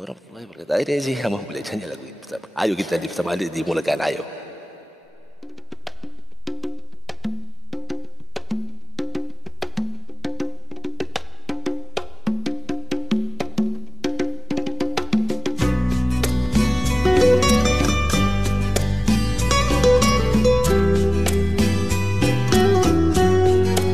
ورحمه الله وبركاته اي زي ما بقول لك انا لقيت عايو جدا دي في دي مولك انا عايو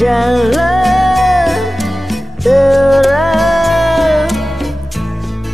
Jalan terang.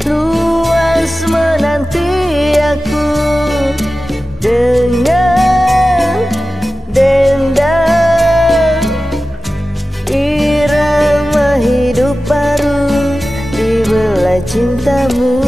Luas menanti aku Dengan dendam. Irama hidup baru Di belai cintamu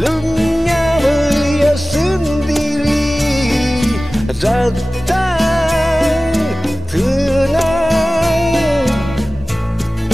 Lumnya belia sendiri Datang tenang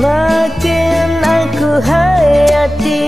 Makin aku hayati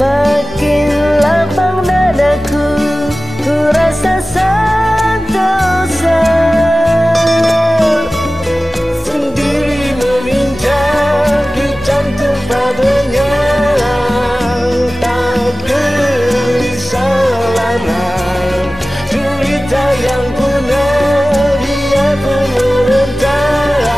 Makin lapang dadaku Ku rasa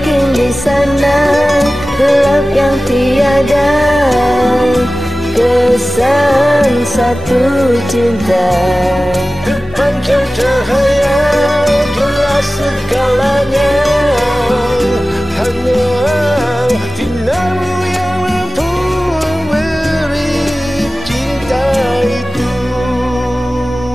yakin di sana Gelap yang tiada. Kesan satu cinta. Terpancar cahaya jelas segalanya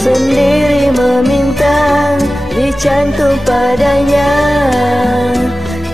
Sendiri meminta dicantum padanya.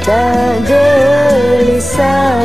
Tak gelisah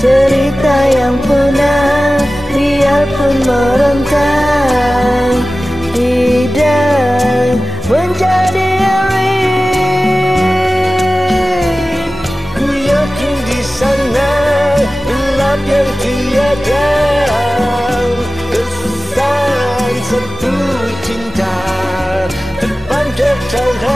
Cerita yang punah biarpun merentan Tidak menjadi eri Ku yakin di sana gelap yang tiada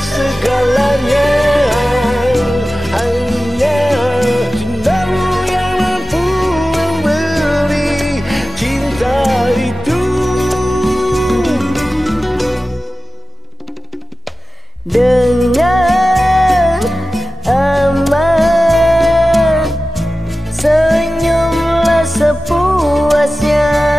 jelas segalanya Hanya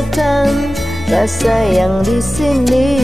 datang rasa yang di sini.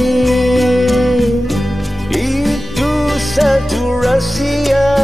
Itu satu rahasia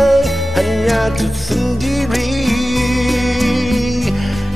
hanya tersendiri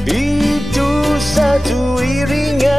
itu satu iringan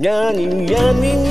nyanyi nyanyi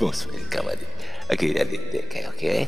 Muslim Kamadi. Oke, okay, oke. Okay.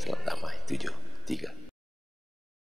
Selamat damai. Tujuh, tiga,